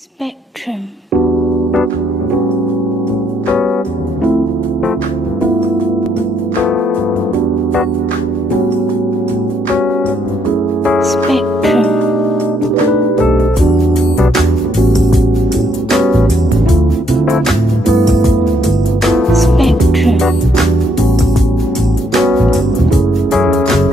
Spectrum.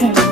Música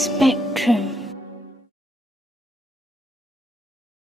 Spectrum.